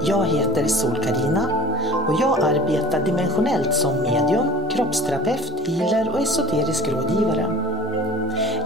Jag heter sol karina och jag arbetar dimensionellt som medium, kroppsterapeut, healer och esoterisk rådgivare.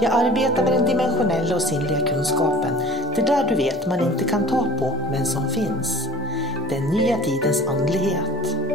Jag arbetar med den dimensionella och sinnliga kunskapen, det där du vet man inte kan ta på men som finns. Den nya tidens andlighet.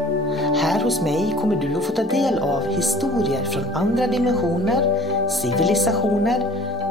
Här hos mig kommer du att få ta del av historier från andra dimensioner, civilisationer,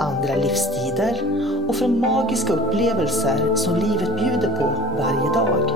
andra livstider och från magiska upplevelser som livet bjuder på varje dag.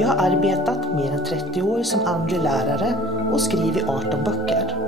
Jag har arbetat mer än 30 år som andlig lärare och skrivit 18 böcker.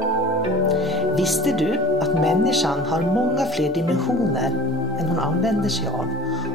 Visste du att människan har många fler dimensioner än hon använder sig av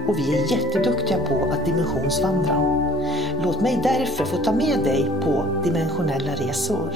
och vi är jätteduktiga på att dimensionsvandra. Låt mig därför få ta med dig på dimensionella resor.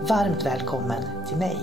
Varmt välkommen till mig.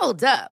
Hold up.